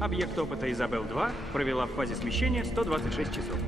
Объект опыта Изабел-2 провела в фазе смещения 126 часов.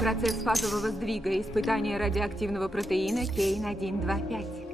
Процесс фазового сдвига. Испытание радиоактивного протеина Кейн-125.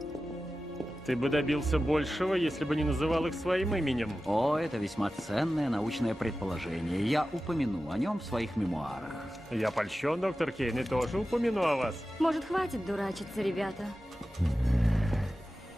Ты бы добился большего, если бы не называл их своим именем. О, это весьма ценное научное предположение. Я упомяну о нем в своих мемуарах. Я польщен, доктор Кейн, и тоже упомяну о вас. Может, хватит дурачиться, ребята?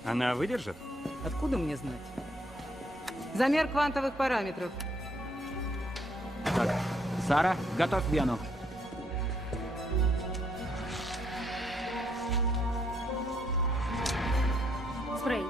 Она выдержит? Откуда мне знать? Замер квантовых параметров. Так, Сара, готовь Вену. Спрей.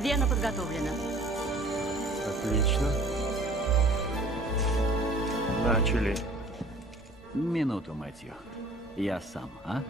Вена подготовлена. Отлично. Начали. Минуту, Мэтью. Я сам, а?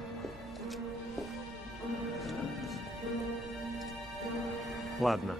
Ладно.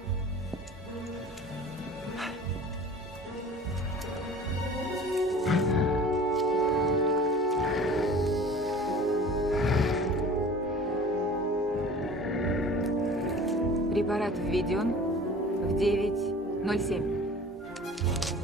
Препарат введен в 9.07.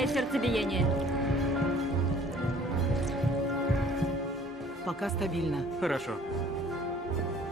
Сильное сердцебиение. Пока стабильно. Хорошо.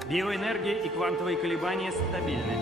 Биоэнергия и квантовые колебания стабильны.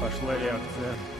Пошла реакция.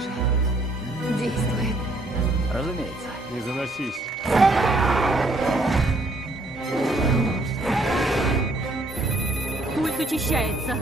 О боже. Действует. Разумеется. Не заносись. Пульс учащается.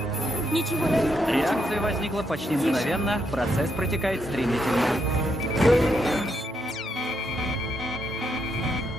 Ничего не... Реакция возникла почти мгновенно, процесс протекает стремительно.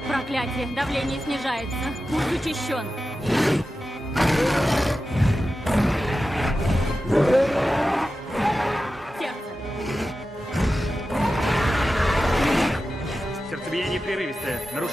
Проклятие, давление снижается. Пульс учащен.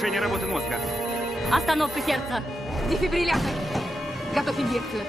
Нарушение работы мозга. Остановка сердца. Дефибриллятор. Готовь инъекцию.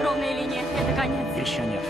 Ровная линия. Это конец. Еще нет.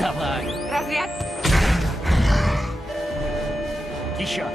Давай. Разряд. Еще.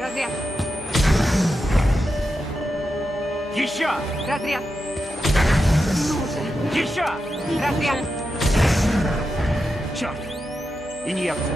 Разряд. Еще! Разряд. Ну же. Еще! Разряд. Черт! Инъекция.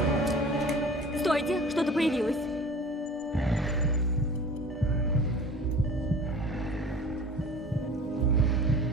Стойте, что-то появилось.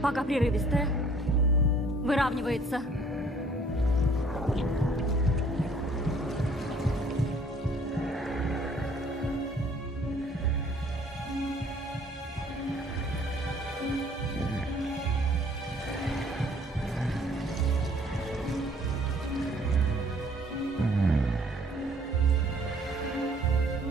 Пока прерывистая. Выравнивается.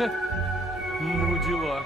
Ну дела.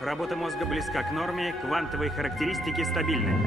Работа мозга близка к норме, квантовые характеристики стабильны.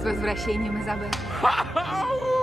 С возвращением, Изабель.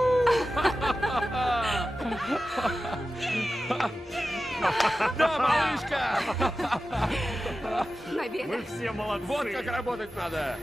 Да, малышка! Победа. Вы все молодцы. Вот как работать надо!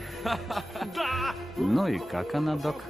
Ну и как она, док?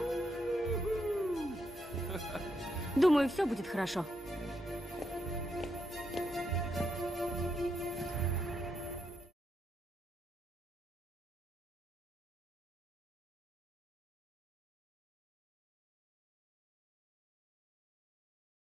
Думаю, все будет хорошо.